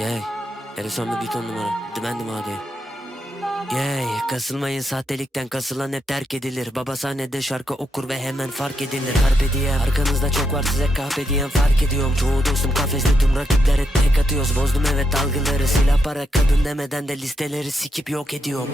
Yay. Erison bir ton numara. Dümendim abi. Yay. Kasılmayın sahtelikten kasılan hep terk edilir. Baba sahnede şarkı okur ve hemen fark edilir. Harp diyen arkanızda çok var size kahpe diyen fark ediyorum. Çoğu dostum kafeste tüm rakipler hep tek atıyoruz. Bozdum evet dalgaları silah para kadın demeden de listeleri sikip yok ediyorum.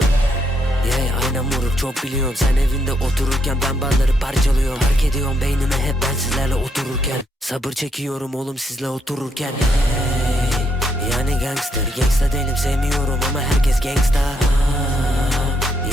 Yay aynen moruk çok biliyorum Sen evinde otururken ben barları parçalıyorum Fark ediyorum beynime hep ben sizlerle otururken Sabır çekiyorum oğlum sizle otururken. Hey, Yani gangster Gangsta değilim sevmiyorum ama herkes gangsta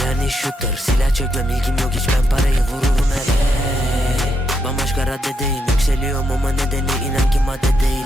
Yani shooter Silah çekmem ilgim yok hiç ben parayı vururum hep Hey, Bambaşka raddedeyim Yükseliyorum ama nedeni inan ki madde değil.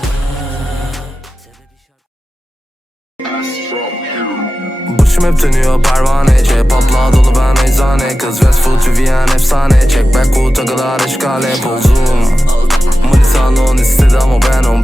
Başım hep dönüyor pervane Cep patlağı dolu ben eczane. Kız fast food yürüyen efsane. Çek backwood takılar eşkale Bozum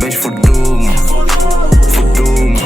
15 vurdum Vurdum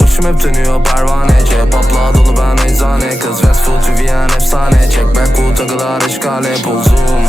Başım hep dönüyor pervane Cep dolu ben eczane. Kız fast food yürüyen efsane Çek. Backwood takılar eşkale Bozum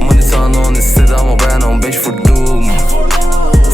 Manitan on istedi ama ben 15 vurdum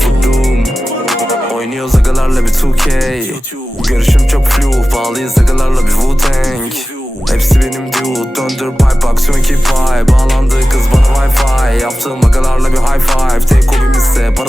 Vurdum Oynuyoruz agalarla bir 2K Görüşüm çok flu Bağlıyız agalarla bir Wu-Tang Hepsi benim dude Döndür pipe aksiyon ki pay Bağlandı kız bana wifi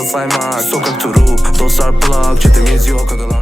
saymak. Sokak turu Dostlar plak Çetemiz yok çok